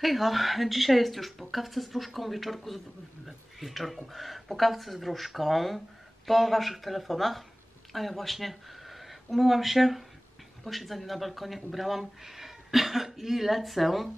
Hejha, dzisiaj jest już po kawce z wróżką, wieczorku z... wieczorku, po kawce z wróżką, po waszych telefonach, a ja właśnie umyłam się, po siedzeniu na balkonie ubrałam i lecę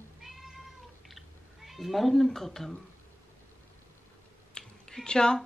z marudnym kotem. Kicia.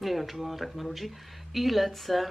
Nie wiem, czemu ona tak marudzi. I lecę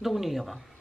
do Uniejowa.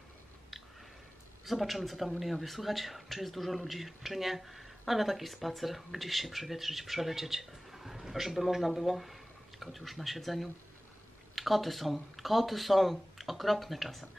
Zobaczymy, co tam w Uniejowie słychać, czy jest dużo ludzi, czy nie. Ale taki spacer, gdzieś się przewietrzyć, przelecieć, żeby można było. Kot już na siedzeniu. Koty są, koty są okropne czasem.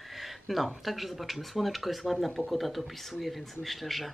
No, także zobaczymy. Słoneczko jest ładna, pogoda dopisuje, więc myślę, że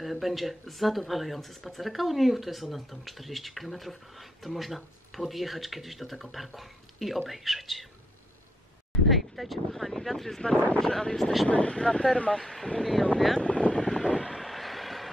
y, będzie zadowalający spacerek. A Uniejów to jest ona tam 40 km, to można podjechać kiedyś do tego parku i obejrzeć. Hej, witajcie kochani. Wiatr jest bardzo duży, ale jesteśmy na termach w Uniejowie.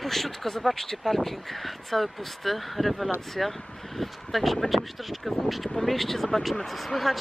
Puściutko, zobaczcie, parking cały pusty, rewelacja. Także będziemy się troszeczkę włóczyć po mieście, zobaczymy co słychać,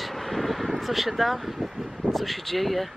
co się da, co się dzieje,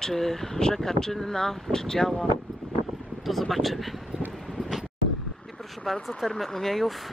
czy rzeka czynna, czy działa, to zobaczymy. I proszę bardzo, termy Uniejów,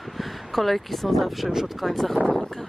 kolejki są zawsze już od końca chodnika,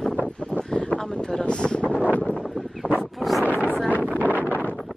a my teraz w pustce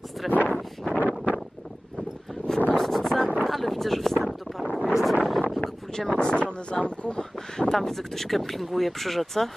strefy Wi-Fi. W pustce, ale widzę, że wstęp do parku jest. Tylko pójdziemy od strony zamku. Tam widzę, ktoś kempinguje przy rzece.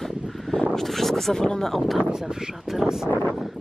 Już to wszystko zawalone autami zawsze, a teraz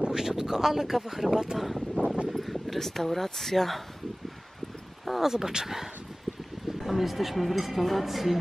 puściutko, ale kawa, herbata, restauracja. No, zobaczymy. A my jesteśmy w restauracji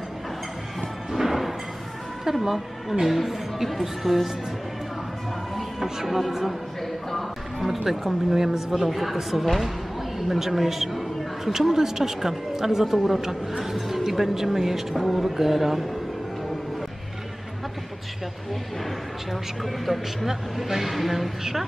Terma Uniejów i pusto jest. Proszę bardzo. My tutaj kombinujemy z wodą kokosową. Będziemy jeść. Czemu to jest czaszka? Ale za to urocza. I będziemy jeść burgera. A tu pod światło ciężko widoczne, a tutaj wnętrze.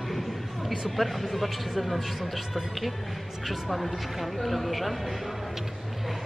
I super, a wy zobaczcie, zewnątrz są też stoliki z krzesłami, duszkami prawie że.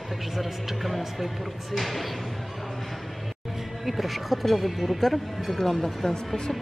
Także zaraz czekamy na swoje porcje. I proszę, hotelowy burger wygląda w ten sposób.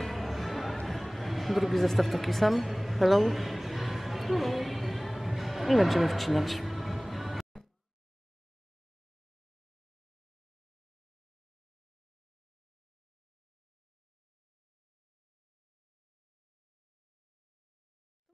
Drugi zestaw taki sam. Hello. I będziemy wcinać.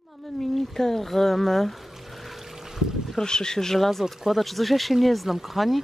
Mamy mini termy. Proszę się żelazo odkłada. Czy coś ja się nie znam, kochani?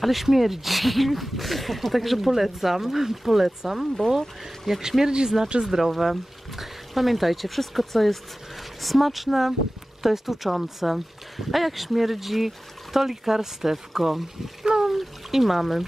Ale śmierdzi. Także polecam, polecam, bo jak śmierdzi znaczy zdrowe. Pamiętajcie, wszystko co jest smaczne, to jest uczące. A jak śmierdzi, to likarstewko. No i mamy.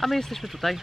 A my jesteśmy tutaj.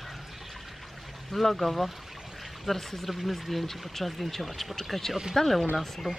Vlogowo. Zaraz sobie zrobimy zdjęcie, bo trzeba zdjęciować. Poczekajcie, oddalę u nas, bo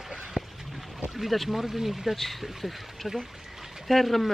widać mordy, nie widać tych, czego? Term.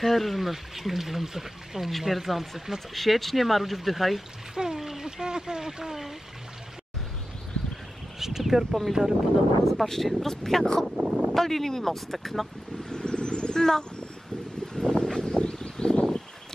Term. Śmierdzących. Śmierdzących. No co, sieć nie marudź, wdychaj. Szczypior pomidory podobno. No zobaczcie, rozpierdolili mi mostek, no. No.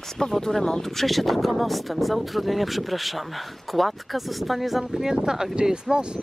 Z powodu remontu. Przejście tylko mostem. Za utrudnienia przepraszamy. Kładka zostanie zamknięta, a gdzie jest most?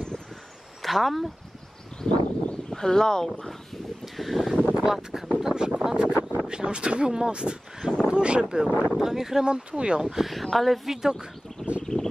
Tam? Hello. Kładka. No dobrze, kładka. Myślałam, że to był most. Duży był. No niech remontują. Ale widok...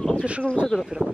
Od 1 lutego dopiero.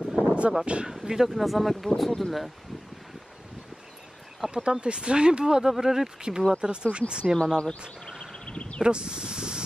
Zobacz, widok na zamek był cudny. A po tamtej stronie była dobre rybki, była, teraz to już nic nie ma nawet. Roz...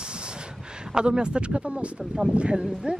A do miasteczka to mostem, tamtędy?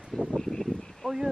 Ojej.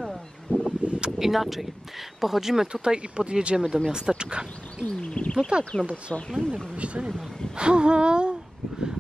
Inaczej. Pochodzimy tutaj i podjedziemy do miasteczka. No tak, no bo co? No innego wyjścia nie ma.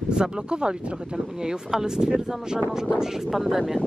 Zablokowali trochę ten Uniejów, ale stwierdzam, że może dobrze, że w pandemię.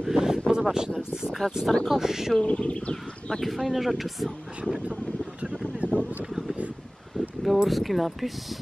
Bo zobaczcie, stary kościół. Takie fajne rzeczy są. Ja się pytam, dlaczego tam jest białoruski napis? Białoruski napis.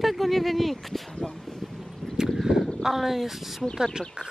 Tego nie wie nikt. No. Ale jest smuteczek.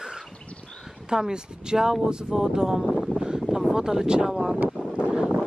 Tam jest działo z wodą. Tam woda leciała.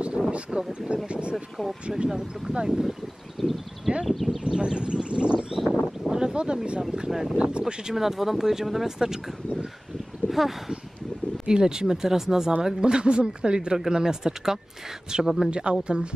Ozdrowiskowo. Tutaj można sobie w koło przejść nawet do knajpy. Nie? Ale wodę mi zamknęli. Więc posiedzimy nad wodą, pojedziemy do miasteczka. I lecimy teraz na zamek, bo nam zamknęli drogę na miasteczko. Trzeba będzie autem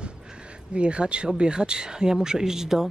wjechać, objechać. Ja muszę iść do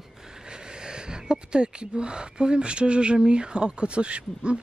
apteki, bo powiem szczerze, że mi oko coś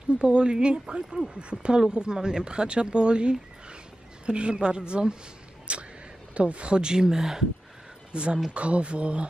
boli. Nie pchaj paluchów. Paluchów mam nie pchać, a boli. Proszę bardzo. To wchodzimy zamkowo.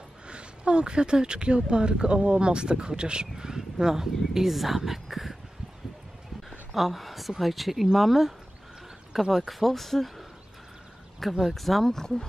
O, kwiateczki, o park, o mostek chociaż. No i zamek. O, słuchajcie, i mamy kawałek fosy, kawałek zamku.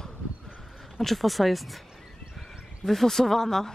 Znaczy fosa jest wyfosowana,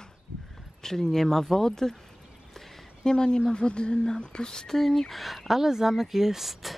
czyli nie ma wody. Nie ma, nie ma wody na pustyni, ale zamek jest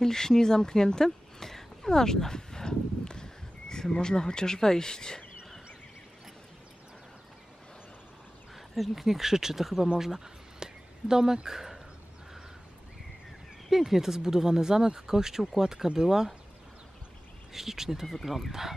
lśni zamknięty. Nieważne. Można chociaż wejść. Nikt nie krzyczy, to chyba można. Domek. Pięknie to zbudowany zamek, kościół, kładka była. Ślicznie to wygląda.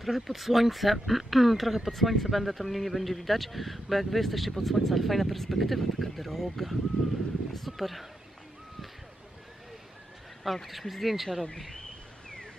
Trochę pod słońce, trochę pod słońce będę, to mnie nie będzie widać, bo jak wy jesteście pod słońce, ale fajna perspektywa, taka droga. Super. O, ktoś mi zdjęcia robi.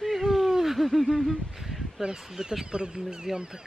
Zaraz sobie też porobimy zdjątek.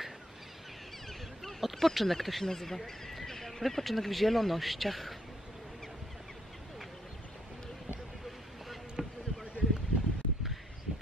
Odpoczynek to się nazywa. Wypoczynek w zielonościach.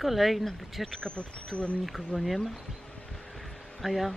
Kolejna wycieczka pod tytułem Nikogo nie ma. A ja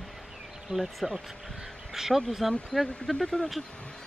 lecę od przodu zamku, jak gdyby to znaczy,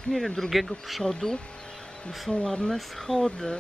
nie wiem, drugiego przodu, bo są ładne schody.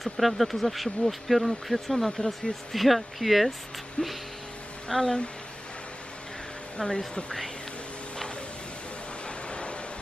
Co prawda to zawsze było w piorun ukwiecone, teraz jest jak jest. Ale, ale jest ok.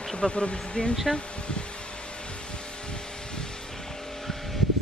Trzeba porobić zdjęcie.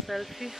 Selfie.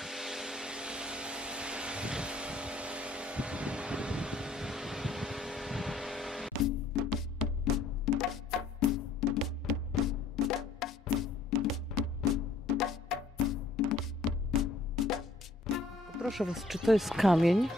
Proszę Was, czy to jest kamień?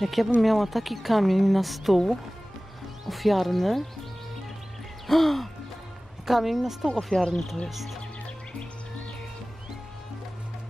Jak ja bym miała taki kamień na stół ofiarny. Kamień na stół ofiarny to jest.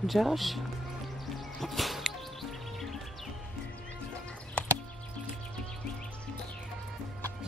Widziałaś?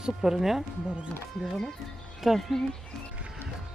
Super, nie? Bardzo. Bierzemy? Tak. Mhm.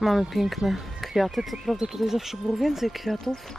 Mamy piękne kwiaty. Co prawda tutaj zawsze było więcej kwiatów.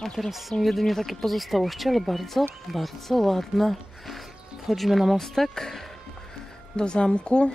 A teraz są jedynie takie pozostałości, ale bardzo, bardzo ładne. Wchodzimy na mostek do zamku.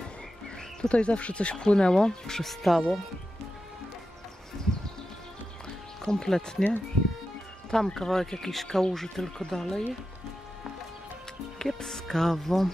Tutaj zawsze coś płynęło, przystało. Kompletnie. Tam kawałek jakiejś kałuży tylko dalej. Kiepskawo.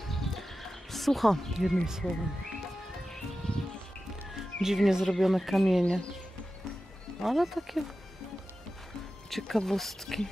Sucho, jednym słowem. Dziwnie zrobione kamienie. Ale takie ciekawostki.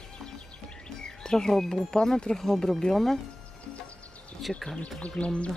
Trochę obrupane, trochę obrobione. Ciekawie to wygląda.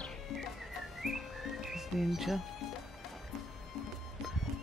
Zdjęcia.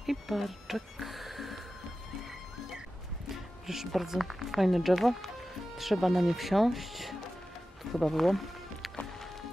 I parczek. Proszę bardzo, fajne drzewo. Trzeba na nie wsiąść. To chyba było.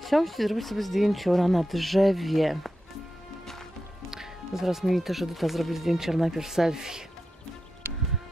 Wsiąść i zrobić sobie zdjęcie na drzewie. Zaraz mi też Edyta zrobi zdjęcie, ale najpierw selfie.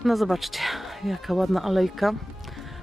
No zobaczcie, jaka ładna alejka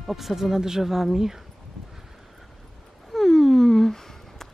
obsadzona drzewami. Hmm,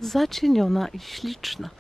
zacieniona i śliczna.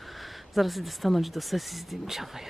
Zaraz idę stanąć do sesji zdjęciowej.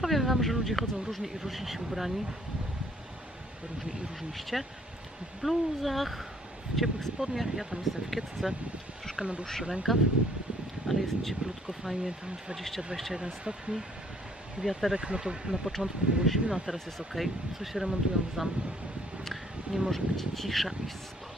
Powiem Wam, że ludzie chodzą różnie i różnie się ubrani. Różnie i różniście. W bluzach, w ciepłych spodniach. Ja tam jestem w kietce, troszkę na dłuższy rękaw, ale jest cieplutko, fajnie, tam 20-21 stopni. Wiaterek, no to na początku było zimno, a teraz jest ok. Coś remontują w zamku. Nie może być cisza i spokój.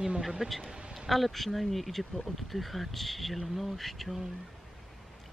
Nie może być, ale przynajmniej idzie pooddychać zielonością,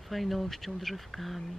fajnością, drzewkami.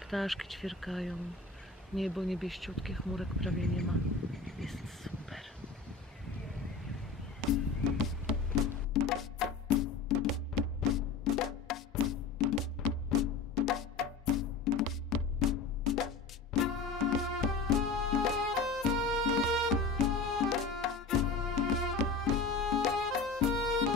Ptaszki ćwierkają. Niebo niebieściutkie, chmurek prawie nie ma. Jest